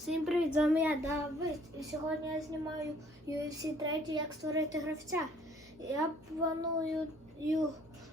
Всім привіт, з вами я Давид. І сьогодні я знімаю UFC 3, як створити гравця. Я планую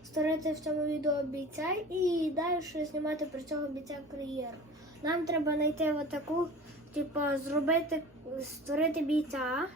створити в цьому відео бійця і далі знімати про цього бійця кар'єру. Нам треба знайти отаку, типу, зробити, створити бійця.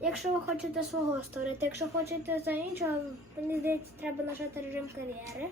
Якщо ви хочете свого створити, якщо хочете за іншого, мені здається, треба нажати режим кар'єри.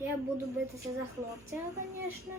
Я буду битися за хлопця, звісно.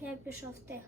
Я пішов тих.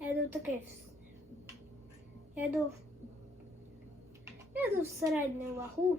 Я йду такий. Я йду. в- Я йду в середню вагу.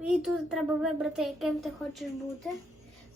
І тут треба вибрати, яким ти хочеш бути.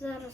Зараз.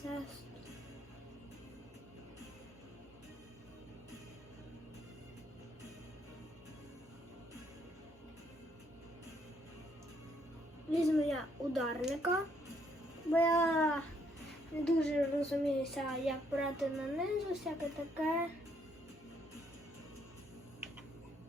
Все. Візьму я ударника, бо я не дуже розуміюся, як брати на низу, всяке таке.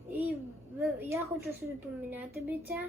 І я хочу собі поміняти бійця.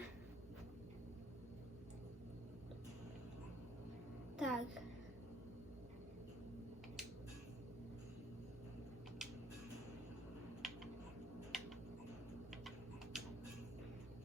Так.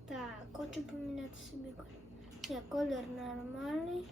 Так, хочу поміняти собі колір. Ні, колір нормальний.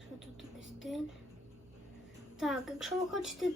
Що тут такий стиль? Так, якщо ви хочете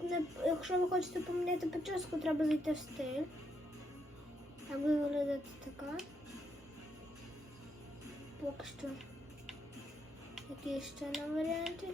якщо ви хочете поміняти прическу, треба зайти в стиль. Так буде виглядати така. Поки що. Які ще на варіанті?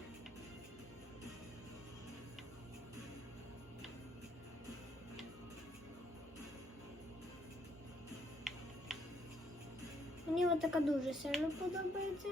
Мені от така дуже сильно подобається.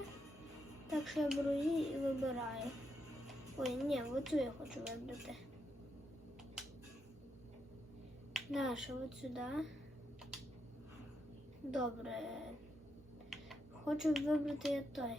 Так що я беру її і вибираю. Ой, ні, оцю я хочу вибрати. Далі от сюди. Добре. Хочу вибрати я той.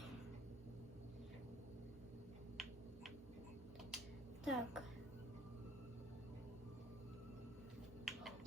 Так.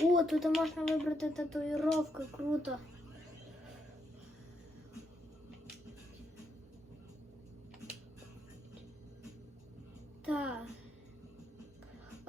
О, тут можна вибрати татуїровки, круто.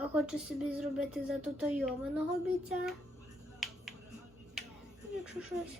А хочу собі зробити зататуйованого бійця. Якщо щось.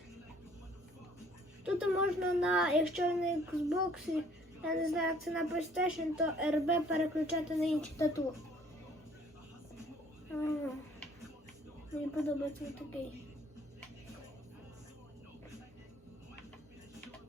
Тут можна на, якщо на Xbox, я не знаю, як це на PlayStation, то RB переключати на інші тату. Мені подобається такий.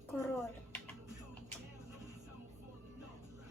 Король.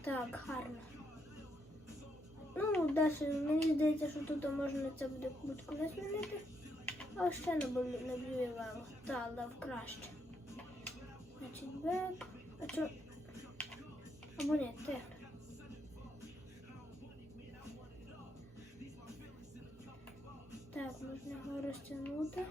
Так, гарно. Ну, далі мені здається, що тут можна це буде будь-коли змінити. А ще не наб'ю Так, дав краще. Значить, бек. А що? Або ні, тигр. Так, можна його розтягнути.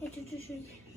Я чуть-чуть.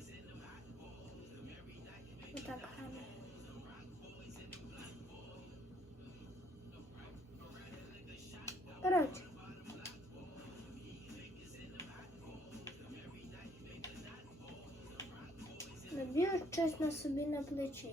На собі на плечі.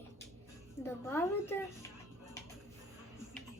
Добавити.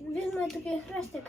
Візьму такий хрестик.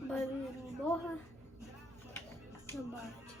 Бо Бога. Добавить.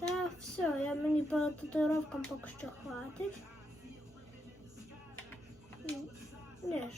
Так, все, я мені по татуїровкам поки що хватить. Ну,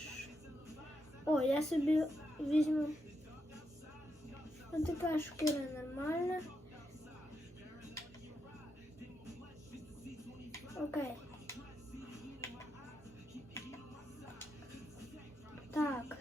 О, я собі візьму. Ось така шкіра нормальна. Окей. Так.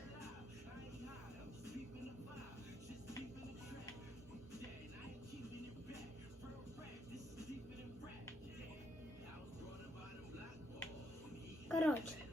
Короче.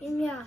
Ім'я.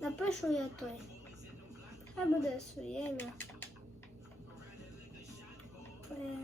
Напишу я той. Хай буде своє ім'я. Е,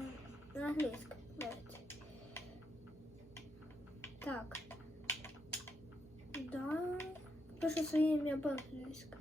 На англійську. Давайте. Так. Да. Пишу своє ім'я по-англійськи.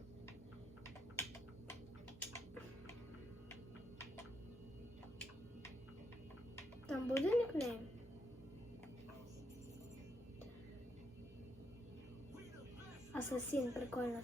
Там буде нікнейм? Асасін, прикольно.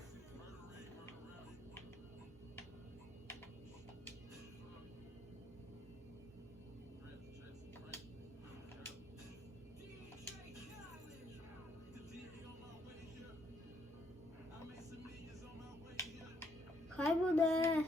Хай буде.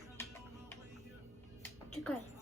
Чекай.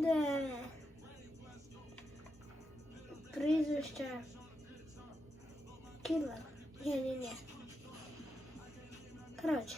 Буде прізвище Кілер. Ні, ні, ні. Коротше.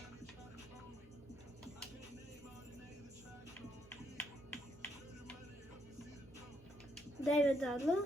Девід Дадло.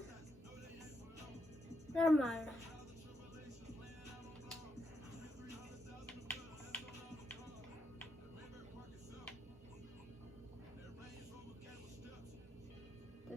Нормально.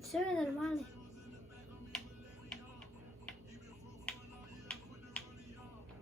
Все нормально.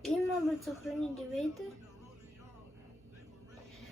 И, мабуть, сохранить вейты.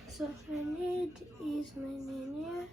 Сохранить изменения.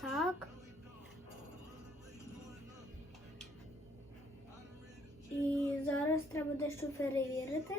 Так. І зараз треба дещо перевірити.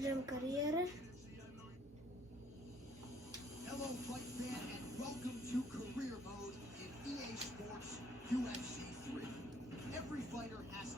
Has to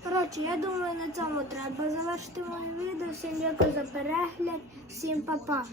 Коротше, я думаю, на цьому треба завершити моє відео. Всім дякую за перегляд. Всім па-па.